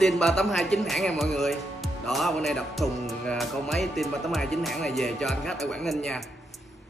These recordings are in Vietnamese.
tin 382 chính hãng nha mọi người. Đó, bữa nay đập thùng à, con máy tin 382 chính hãng này về cho anh khách ở Quảng Ninh nha.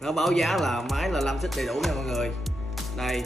Nó báo giá là máy là lam xích đầy đủ nha mọi người. Đây,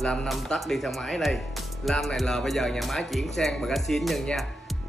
làm năm tắt đi theo máy đây. Lam này là bây giờ nhà máy chuyển sang bagasin nhân nha.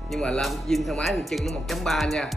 Nhưng mà lam zin theo máy thì chân nó 1.3 nha.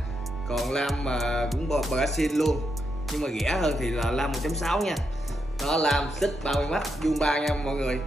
Còn lam mà cũng bagasin luôn. Nhưng mà rẻ hơn thì là lam 1.6 nha. Nó lam xích 30 mắt vuông 3 nha mọi người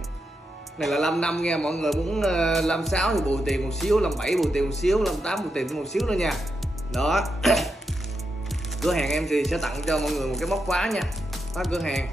này là 5 năm nha mọi người muốn ờ, uh, 56 thì bù tiền một xíu 57 bù tiền một xíu 58 bù tiền một xíu nữa nha. Đó. Cửa hàng em thì sẽ tặng cho mọi người một cái móc khóa nha. Khóa cửa hàng.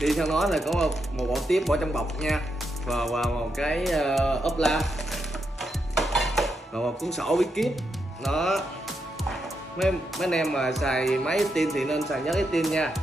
Đi theo nó là có một, một bộ tiếp bỏ trong bọc nha. Và, và một cái uh, ốp lam và một cuốn sổ bí kíp. Đó. Mấy mấy anh em mà xài máy tin thì nên xài nhớ cái tin nha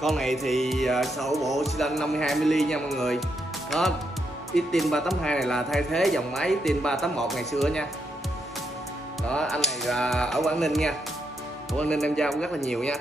con này thì à, sở hữu bộ xi lanh 52mm nha mọi người. Đó Itin 382 này là thay thế dòng máy Itin 381 ngày xưa nha. Đó, anh này là ở Quảng Ninh nha. Ở Quảng Ninh em giao cũng rất là nhiều nha.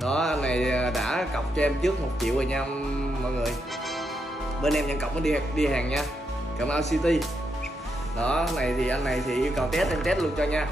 Đó, anh này à, đã cọc cho em trước một triệu rồi nha, mọi người. Bên em nhận cọc mới đi đi hàng nha. Cà Mau City. Đó này thì, anh này thì yêu cầu test, em test luôn cho nha.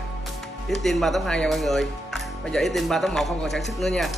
Itin 382 nha mọi người. Bây giờ Itin 381 không còn sản xuất nữa nha.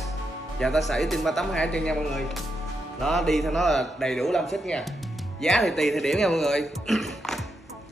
Dạ, giờ ta xài tin 382 trên nha mọi người. Nó đi theo nó là đầy đủ lâm xích nha. Giá thì tùy thời điểm nha mọi người.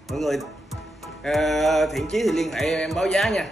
Mọi người uh, thiện chí thì liên hệ em báo giá nha.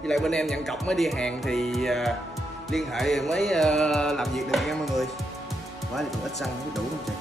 Với lại bên em nhận cọc mới đi hàng thì uh, liên hệ mới uh, làm việc được nha mọi người. Quá thì còn ít xăng cũng đủ không chị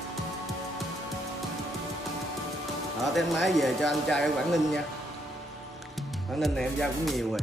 đó cái máy về cho anh trai ở Quảng Ninh nha. Quảng Ninh này em giao cũng nhiều rồi.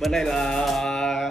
Bên đây là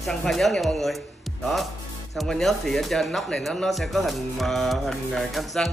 xăng pha nhớt nha mọi người. Đó xăng pha nhớt thì ở trên nóc này nó nó sẽ có hình uh, hình ờ, cam xăng.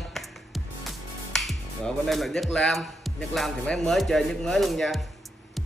Rồi bên đây là nhất lam. Nhất lam thì máy mới chơi nhất mới luôn nha.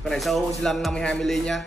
Con này sâu xi lanh 52 mm nha.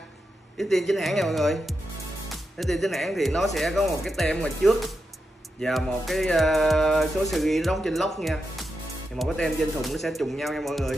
Ít tiên chính hãng nha mọi người. Ít tiên chính hãng thì nó sẽ có một cái tem ngoài trước và một cái uh, số seri đóng trên lốc nha. Thì một cái tem trên thùng nó sẽ trùng nhau nha mọi người.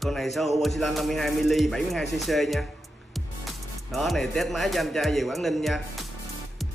Con này sở hữu bộ xi lanh 52 mm 72 cc nha đó này test máy cho anh trai về Quảng Ninh nha.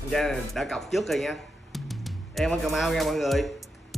Anh trai này đã cọc trước rồi nha. Em ở Cà Mau nha mọi người.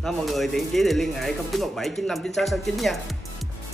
Đó mọi người thiện chí thì liên hệ 0917 959669 nha.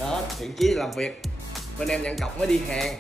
Đó thiện chí làm việc. Bên em nhận cọc mới đi hàng.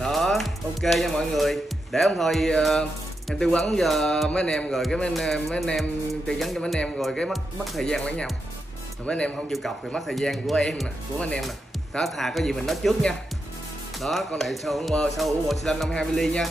Đó ok nha mọi người. Để không thôi uh, em tư vấn cho mấy anh em rồi cái mấy anh, em, mấy anh em tư vấn cho mấy anh em rồi cái mất mất thời gian lẫn nhau. Rồi mấy anh em không chịu cọc thì mất thời gian của em nè của mấy anh em nè. Đó thà có gì mình nói trước nha đó con này sau sau hữu bộ xi lanh 52 mm nha.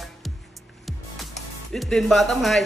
Itin 382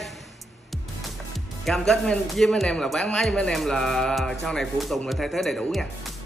cam kết với, mấy anh em là bán máy với mấy anh em là sau này phụ tùng là thay thế đầy đủ nha.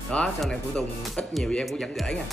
Đó sau này phụ tùng ít nhiều em cũng vẫn gửi nha.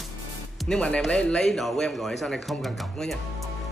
Nếu mà anh em lấy lấy đồ của em gọi sau này không cần cọc nữa nha.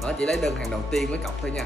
Đó chỉ lấy đơn hàng đầu tiên mới cọc thôi nha.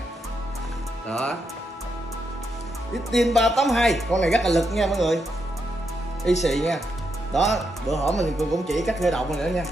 Đó. Itin 382 con này rất là lực nha mọi người. Y xì nha. Đó bữa hổm mình cũng chỉ cách khởi động nữa nha.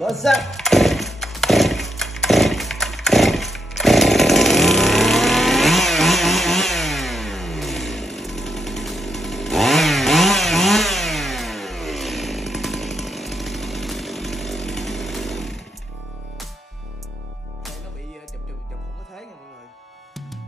Mọi người.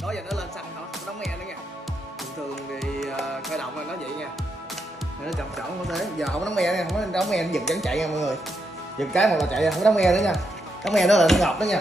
Đó giờ nó lên xăng thôi không đóng nghe nữa nha. Thường thường thì uh, khởi động là nó vậy nha. Nó chậm chậm không có thế. Giờ không đóng nghe nha không đóng nghe nó giật chẳng chạy nha mọi người dừng cái một là chạy không đóng nghe nữa nha. Đóng nghe đó là nó ngọc đó nha.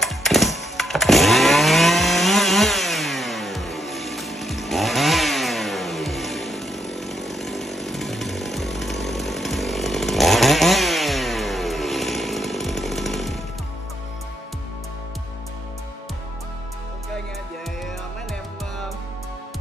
Ok nha về ờ, máy anh em ờ, uh,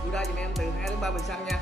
Gouda giùm em từ 2 đến 3 bình xăng nha.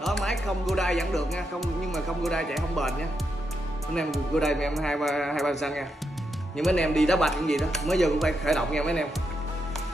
Đó máy không Gouda vẫn được nha không nhưng mà không Gouda chạy không bền nha anh em vô đây mấy em hai ba hai ba xăng nha. Nhưng mấy anh em đi đá bạch những gì đó, mới giờ cũng phải khởi động nha mấy anh em.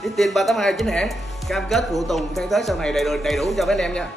Ít tiền ba tám hai chính hãng cam kết phụ tùng, thay thế sau này đầy đủ đầy đủ cho mấy anh em nha.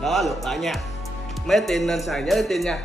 Đó, lượt lại nha. Mấy tin nên xài nhớ tin nha.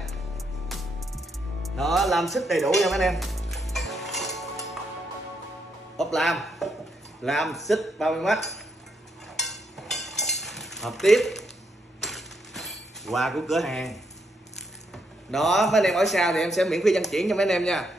Đó, làm xích đầy đủ nha mấy anh em. Ốp làm. Làm xích 30 mắt? Hợp tiếp. Quà của cửa hàng đó, mấy anh em ở xa thì em sẽ miễn phí vận chuyển cho mấy anh em nha.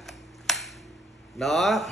Đó.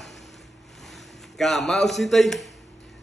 Cà Mau City.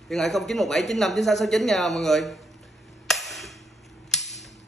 Điện thoại 0917959669 nha mọi người.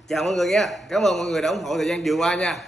Chào mọi người nha. Cảm ơn mọi người đã ủng hộ thời gian vừa qua nha.